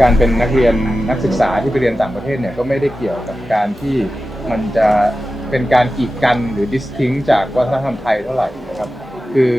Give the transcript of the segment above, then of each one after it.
การเป็นนักเรียนนักศึกษาที่ไปเรียนต่างประเทศเนี่ยก็ไม่ได้เกี่ยวกับการที่มันจะเป็นการกีดกันหรือ distinct จากวัฒนธรรมไทยเท่าไหร่นะครับคือ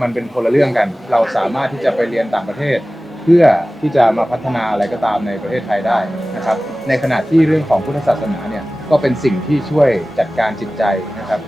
มันเป็นคนละเรื่องกัน เราสามารถที่จะไปเรียนต่างประเทศ เพื่อที่จะมาพัฒนาอะไรก็ตามในประเทศไทยได้นะครับ ในขณะที่เรื่องของพุทธศาสนาเนี่ยก็เป็นสิ่งที่ช่วยจัดการจิตใจนะครับ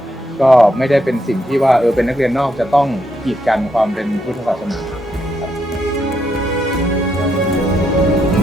ก็ไม่ได้เป็นสิ่งที่ว่าเออเป็นนักเรียนนอกจะต้องกีดกันความเป็นพุทธศาสนา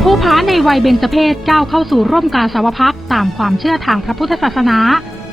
ผู้พ้าในวัยเบญจเพศก้าวเข้าสู่ร่มกาสาวพักตามความเชื่อทางพระพุทธศาสนา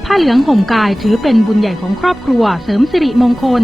ผ้าเหลืองห่มกายถือเป็นบุญใหญ่ของครอบครัวเสริมสิริมงคล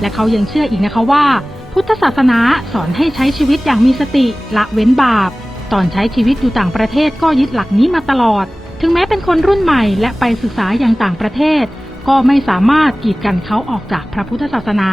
และเขายังเชื่ออีกนะคะว่า พุทธศาสนาสอนให้ใช้ชีวิตอย่างมีสติละเว้นบาป ตอนใช้ชีวิตอยู่ต่างประเทศก็ยึดหลักนี้มาตลอด ถึงแม้เป็นคนรุ่นใหม่และไปศึกษาอย่างต่างประเทศ ก็ไม่สามารถกีดกันเขาออกจากพระพุทธศาสนา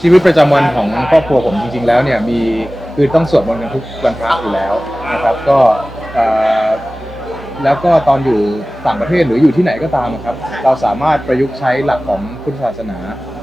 ชีวิตประจำวันของครอบครัวผมจริงๆแล้วเนี่ยมี คือต้องสวดมนต์กันทุกวันพระอยู่แล้วนะครับก็เอ่อแล้วก็ตอนอยู่ต่างประเทศหรืออยู่ที่ไหนก็ตามนะครับเราสามารถประยุกต์ใช้หลักของพุทธศาสนา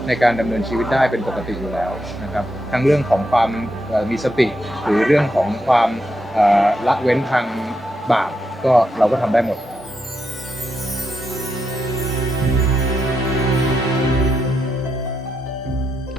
ในการดำเนินชีวิตได้เป็นปกติอยู่แล้วนะครับทั้งเรื่องของความเอ่อมีสติ หรือเรื่องของความเอ่อละเว้นทางบาปก็เราก็ทำได้หมด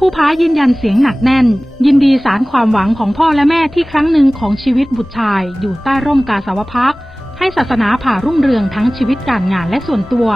ผู้พ้ายืนยันเสียงหนักแน่น ยินดีสารความหวังของพ่อและแม่ที่ครั้งหนึ่งของชีวิตบุตรชาย อยู่ใต้ร่มกาสาวพักให้ศาสนาผ่ารุ่งเรืองทั้งชีวิตการงานและส่วนตัว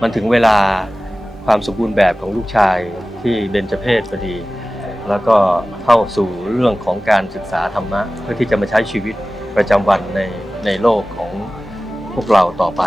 มันถึงเวลาความสมบูรณ์แบบของลูกชายที่เบญจเพศพอดี แล้วก็เข้าสู่เรื่องของการศึกษาธรรมะ เพื่อที่จะมาใช้ชีวิตประจำวันในในโลกของพวกเราต่อไป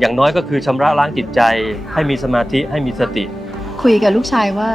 อย่างน้อยก็คือชำระล้างจิตใจ ให้มีสมาธิให้มีสติ คุยกับลูกชายว่า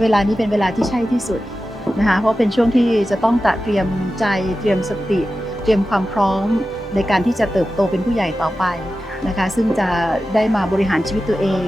เวลานี้เป็นเวลาที่ใช่ที่สุดนะคะเพราะเป็นช่วงที่จะต้องตระเตรียมใจเตรียมสติ เตรียมความพร้อมในการที่จะเติบโตเป็นผู้ใหญ่ต่อไปนะคะซึ่งจะได้มาบริหารชีวิตตัวเอง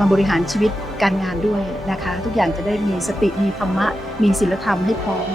มาบริหารชีวิตการงานด้วยนะคะ ทุกอย่างจะได้มีสติมีธรรมะ มีศีลธรรมให้พร้อม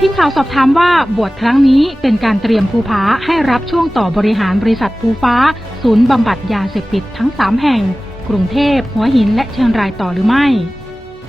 ทีมข่าวสอบถามว่าบวชครั้งนี้เป็นการเตรียมภูผาให้รับช่วงต่อบริหารบริษัทภูฟ้า ศูนย์บำบัดยาเสพติดทั้ง 3 แห่ง กรุงเทพ หัวหินและเชียงรายต่อหรือไม่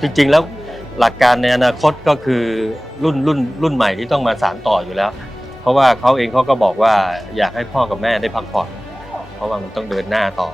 จริงๆแล้วหลักการในอนาคตก็คือรุ่นรุ่นรุ่นใหม่ที่ต้องมาสานต่ออยู่แล้ว เพราะว่าเขาเองเขาก็บอกว่าอยากให้พ่อกับแม่ได้พักผ่อน เพราะว่ามันต้องเดินหน้าต่อ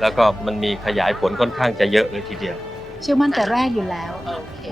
แล้วก็มันมีขยายผลค่อนข้างจะเยอะเลยทีเดียว เชื่อมั่นแต่แรกอยู่แล้ว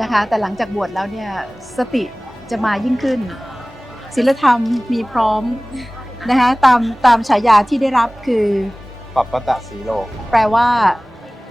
นะคะ แต่หลังจากบวชแล้วเนี่ยสติ จะมายิ่งขึ้นศีลธรรมมีพร้อมนะคะตามตามฉายาที่ได้รับคือปัปปะตะสีโล แปลว่า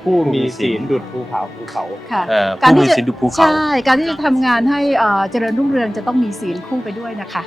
ผู้มีศีลดุจภูเขาภูเขาค่ะเอ่อการผู้ที่มีจะสินดุภูเขาใช่การที่จะทำงานให้เอ่อเจริญรุ่งเรืองจะต้องมีศีลคู่ไปด้วยนะคะ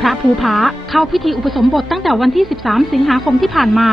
พระภูผาเข้าพิธีอุปสมบทตั้งแต่วันที่ 13 สิงหาคมที่ผ่านมา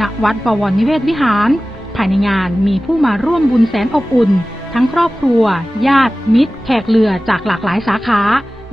ณ วัดบวรนิเวศวิหาร ภายในงานมีผู้มาร่วมบุญแสนอบอุ่น ทั้งครอบครัว ญาติ มิตร แขกเรือจากหลากหลายสาขา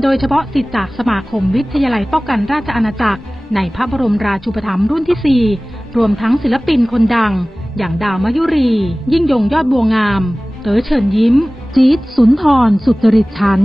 โดยเฉพาะสิทธิจากสมาคมวิทยาลัยป้องกันราชอาณาจักร ในพระบรมราชูปถัมภ์รุ่นที่ 4 รวมทั้งศิลปินคนดัง อย่างดาวมยุรี ยิ่งยงยอดบัวงามเต๋อเชิญยิ้ม จี๊ดสุนทร สุจริตฉัน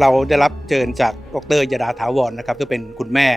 เราได้รับเชิญจากดรยดาถาวรนะครับซึ่เป็นคุณแม่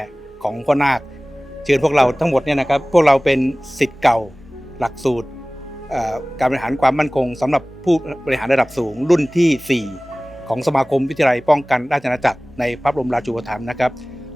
ของพ่อนาค เชิญพวกเราทั้งหมดเนี่ยนะครับ พวกเราเป็นสิทธิ์เก่าหลักสูตร การบริหารความมั่นคงสำหรับผู้บริหารระดับสูงรุ่นทีสี่ 4 ของสมาคมวิทยาลัยป้องกันราชอาณาจักรในพระบรมราชูปถัมภ์นะครับ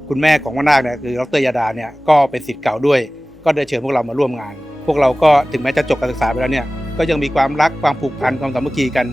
คุณแม่ของพ่อนาคเนี่ยคือดรยาดาเนี่ยก็เป็นสิทธิ์เก่าด้วย ก็ได้เชิญพวกเรามาร่วมงาน พวกเราก็ถึงแม้จะจบการศึกษาไปแล้วเนี่ยก็ยังมีความรักความผูกพันความสามัคคีกัน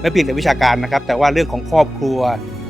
ไม่เพียงแต่วิชาการนะครับ แต่ว่าเรื่องของครอบครัว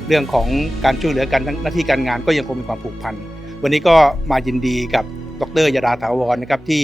เรื่องของการช่วยเหลือกันทั้งหน้าที่การงานก็ยังคงมีความผูกพันวันนี้ก็มายินดีกับดรยาดาถาวรนะครับที่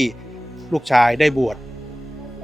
ลูกชายได้บวช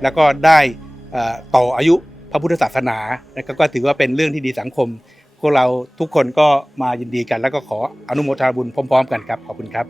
แล้วก็ได้ต่ออายุพระพุทธศาสนานะครับก็ถือว่าเป็นเรื่องที่ดีสังคม พวกเราทุกคนก็มายินดีกัน แล้วก็ขออนุโมทนาบุญพร้อม ๆ กันครับ ขอบคุณครับ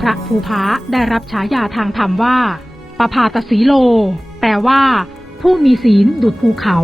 พระภูผาได้รับฉายาทางธรรมว่าปภาตสีโล แปลว่า ผู้มีศีลดุจภูเขา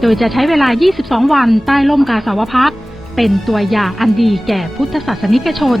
โดยจะใช้เวลา 22 วันใต้ล่มกาสาวพัก เป็นตัวอย่างอันดีแก่พุทธศาสนิกชน